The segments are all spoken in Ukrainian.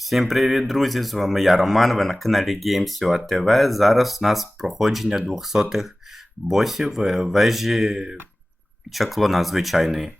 Всім привіт, друзі! З вами я Роман, ви на каналі GameSua TV. Зараз у нас проходження 200-х босів е, вежі чаклуна звичайної.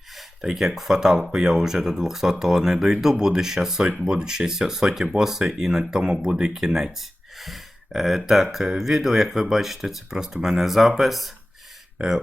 Так як фаталку я вже до 200-го не дойду, буде ще сот, будуть ще соті боси і на тому буде кінець. Е, так, е, відео, як ви бачите, це просто в мене запис.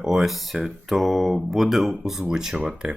Ось, то буду озвучувати.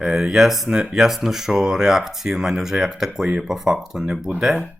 Е, Ясно, ясно, що реакції в мене вже як такої по факту не буде.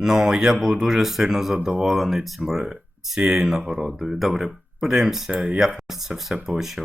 але я був дуже сильно задоволений цим, цією нагородою. Добре, подивимося, як у нас це все вийшло.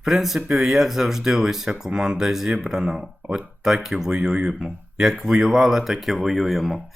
В принципі, як завжди, ось команда зібрана, от так і воюємо. Як воювали, так і воюємо.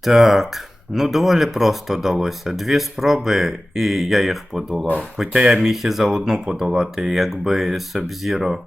Так, ну доволі просто вдалося. Дві спроби, і я їх подолав. Хоча я міг і за одну подолати, якби Sub-Zero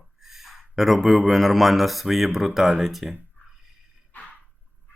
робив би нормально свої бруталіті.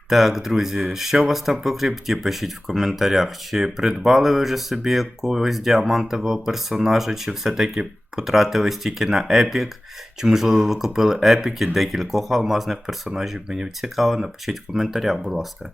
Так, друзі, що у вас там по крипті? Пишіть в коментарях. Чи придбали ви вже собі якогось діамантового персонажа, чи все-таки потратили стільки на епік, чи можливо ви купили епік і декількох алмазних персонажів? Мені цікаво, напишіть в коментарях, будь ласка.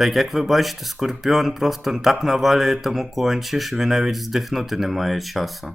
Так, як ви бачите, Скорпіон просто так навалює тому кончі, що він навіть здихнути не має часу.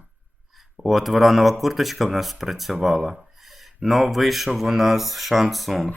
От воронова курточка в нас спрацювала. Но вийшов у нас Шансунг.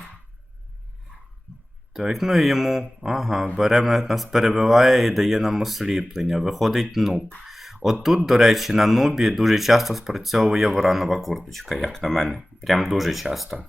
Так, ну і йому. Ага, бере нас перебиває і дає нам осліплення. Виходить нуб. Отут, до речі, на нубі дуже часто спрацьовує воронова курточка, як на мене. Прям дуже часто.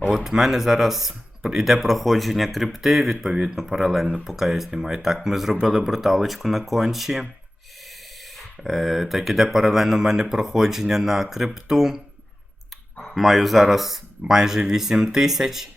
От в мене зараз іде проходження крипти, відповідно, паралельно, поки я знімаю. Так, ми зробили бруталочку на кончі. Е, так, іде паралельно в мене проходження на крипту. Маю зараз майже 8 тисяч.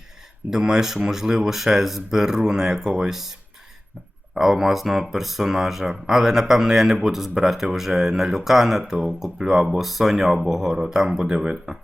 Думаю, що можливо ще зберу на якогось алмазного персонажа. Але напевно я не буду збирати вже на Люкана, то куплю або Соню, або Гору, там буде видно.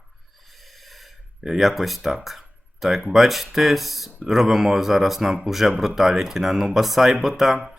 Якось так. Так, бачите, робимо зараз нам уже бруталіті на Нуба Сайбота.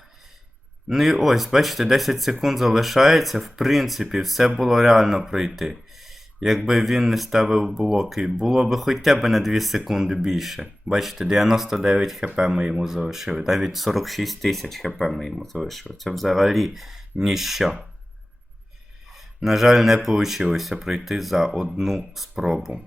Ну і ось, бачите, 10 секунд залишається. В принципі, все було реально пройти. Якби він не ставив блоки, було б хоча б на 2 секунди більше. Бачите, 99 хп ми йому залишили. Навіть 46 тисяч хп ми йому залишили. Це взагалі ніщо. На жаль, не вийшло пройти за одну спробу.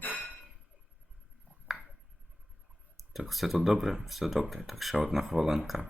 Так, все тут добре? Все добре. Так, ще одна хвилинка.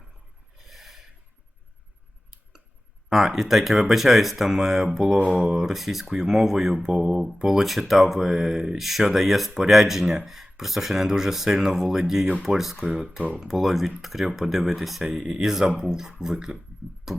А, і так, я вибачаюсь, там е, було російською мовою, бо було читав, е, що дає спорядження. Просто що не дуже сильно володію польською, то було відкрив подивитися і, і забув виклю...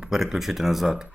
переключити назад.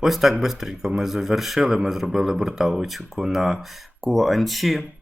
Ось так швидко ми завершили, ми зробили бруталочку на Куанчі.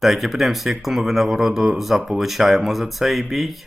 Так, і подивимося, яку ми винагороду заполучаємо за цей бій.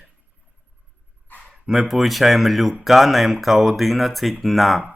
Ми получаємо люка на МК-11 на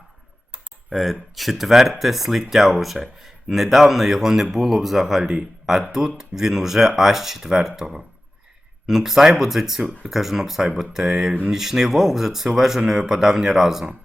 е, четверте слиття уже. Недавно його не було взагалі, а тут він уже аж четвертого. Ну, Псайбот за цю. кажу, ну Псайбот, е, нічний вовк за цю вежу не випадав ні разу.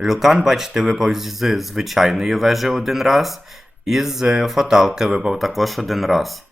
Люкан, бачите, випав з звичайної вежі один раз, і з е, фаталки випав також один раз.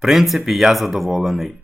Принципі, я задоволений.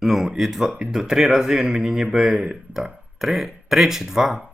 Ну, і, два, і три рази він мені ніби. Так, три, три чи два.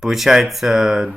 Получається,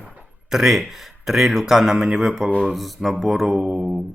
три. Три люкана мені випало з набору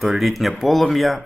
то літнє полум'я.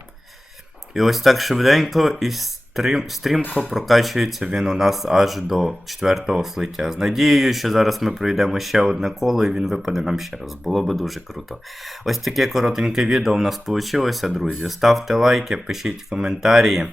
І ось так швиденько і стрім, стрімко прокачується він у нас аж до четвертого слиття. З надією, що зараз ми пройдемо ще одне коло і він випаде нам ще раз. Було би дуже круто. Ось таке коротеньке відео у нас вийшло, друзі. Ставте лайки, пишіть коментарі.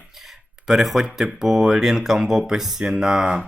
Переходьте по лінкам в описі на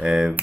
е,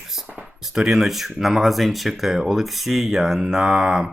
сторіноч, на магазинчик Олексія, на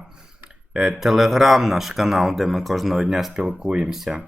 е, Телеграм, наш канал, де ми кожного дня спілкуємося.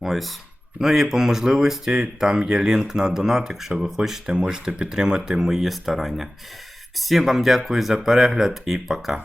Ось. Ну і по можливості там є лінк на донат, якщо ви хочете, можете підтримати мої старання. Всім вам дякую за перегляд і пока.